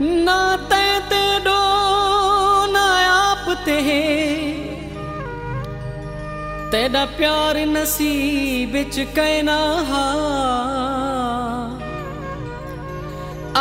ਨਾ ਤੈ ਤੇ ਡੋ ਨਾ ਆਪ ਤੇ ਤੇਰਾ ਪਿਆਰ ਨਸੀਬ ਵਿੱਚ ਕਹਿਣਾ ਹਾ।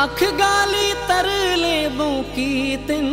ਅੱਖ ਗਾਲੀ ਤਰਲੇ ਬੋਕੀ ਤਿੰਨ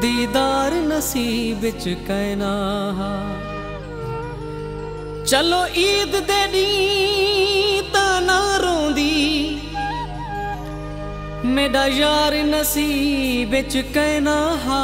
ਦੀਦਾਰ ਨਸੀਬ ਵਿੱਚ ਕਹਿਣਾ ਹਾ। ਚਲੋ ਈਦ ਦੇ ਨੀ ਮੇਰਾ ਯਾਰ ਨਸੀਬ ਵਿੱਚ ਕਹਿਣਾ ਹਾ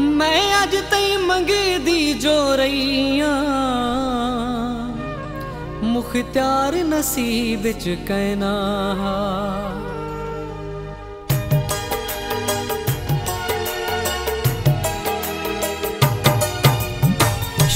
ਮੈਂ ਅੱਜ ਤਈ ਮੰਗਦੀ ਜੋ ਰਹੀਆਂ ਮੁਖਤਿਆਰ ਨਸੀਬ ਵਿੱਚ ਕਹਿਣਾ ਹਾ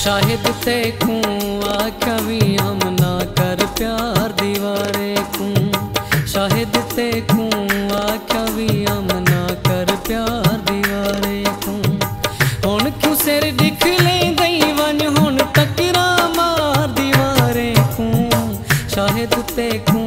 शाहिद ते कूं आख्या भी हम ना कर प्यार दीवारे कूं शाहिद ते कूं आख्या भी हम ना कर प्यार दीवारे कूं हुन क्यों सिर दिख ले गई वन हुन टकरा मार दीवारे कूं शाहिद ते कूं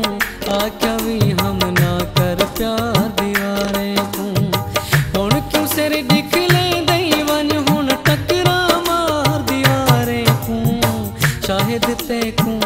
आख्या भी हम ना कर प्यार दीवारे कूं हुन क्यों सिर दिख ले गई वन हुन टकरा मार दीवारे कूं शाहिद ते कूं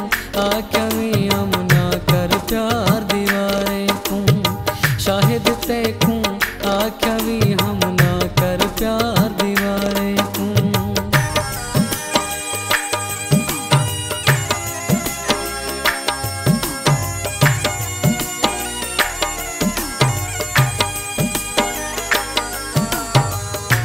आख्या भी हम ना कर प्यार दीवारे शाहिद खूं आख्या भी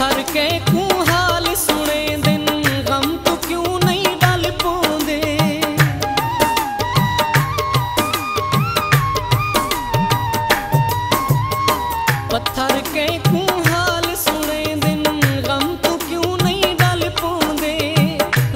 ਹਰ ਕੇ ਕੂ ਹਾਲ ਸੁਣੇ ਦਿਨ ਗਮ ਤੂੰ ਕਿਉਂ ਨਹੀਂ ਡਲ ਪਾਉਂਦੇ ਪੱਥਰ ਕੇ ਕੂ ਹਾਲ ਸੁਣੇ ਦਿਨ ਗਮ ਤੂੰ ਕਿਉਂ ਨਹੀਂ ਡਲ ਪਾਉਂਦੇ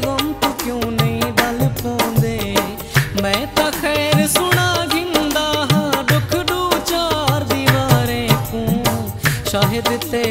ਗਮ ਤੂੰ ਕਿਉਂ ਨਹੀਂ ਡਲ ਪਾਉਂਦੇ ਮੈਂ ਤਾਂ ਖੈਰ ਸੁਣਾ ਗਿੰਦਾ ਹਾਂ ਦੁੱਖ ਦੂ ਚਾਰ ਦੀਵਾਰੇ ਕੂ ਸ਼ਾਹਿਦ ਤੇ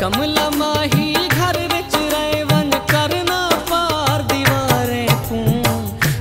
कमला माही घर विच रैवन करना पार दीवारें तू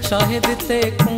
शाहिद ते कू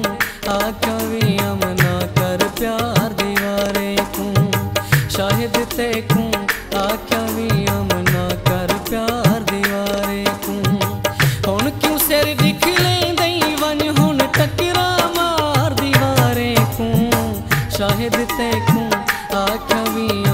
आ कवि अमना कर प्यार दीवारें तू शाहिद ते कू आ कवि अमना कर प्यार दीवारें तू हुन क्यों सिर दिखले दई वन, हुन टकरा मार दीवारें तू शाहिद ते कू आ कवि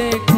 sick